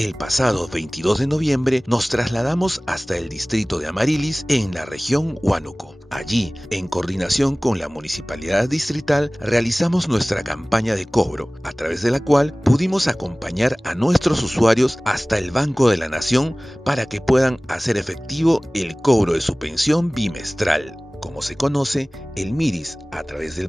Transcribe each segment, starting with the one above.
El pasado 22 de noviembre nos trasladamos hasta el distrito de Amarilis en la región Huánuco. Allí, en coordinación con la Municipalidad Distrital, realizamos nuestra campaña de cobro, a través de la cual pudimos acompañar a nuestros usuarios hasta el Banco de la Nación para que puedan hacer efectivo el cobro de su pensión bimestral. Como se conoce, el MIRIS, a través del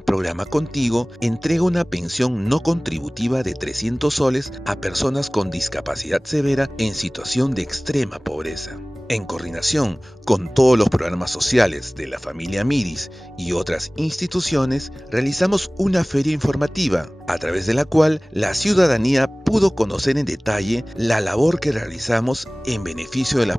programa Contigo, entrega una pensión no contributiva de 300 soles a personas con discapacidad severa en situación de extrema pobreza. En coordinación con todos los programas sociales de la familia Miris y otras instituciones, realizamos una feria informativa, a través de la cual la ciudadanía pudo conocer en detalle la labor que realizamos en beneficio de las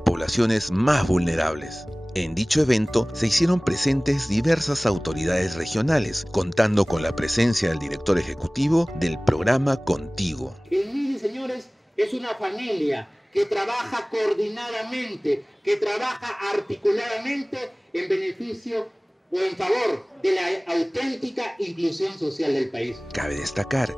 poblaciones más vulnerables. En dicho evento se hicieron presentes diversas autoridades regionales, contando con la presencia del director ejecutivo del programa Contigo. El señores, es una familia que trabaja coordinadamente, que trabaja articuladamente en beneficio o en favor de la auténtica inclusión social del país. Cabe destacar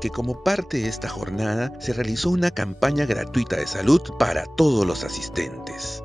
que como parte de esta jornada se realizó una campaña gratuita de salud para todos los asistentes.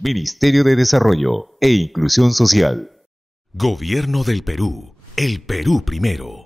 Ministerio de Desarrollo e Inclusión Social. Gobierno del Perú. El Perú primero.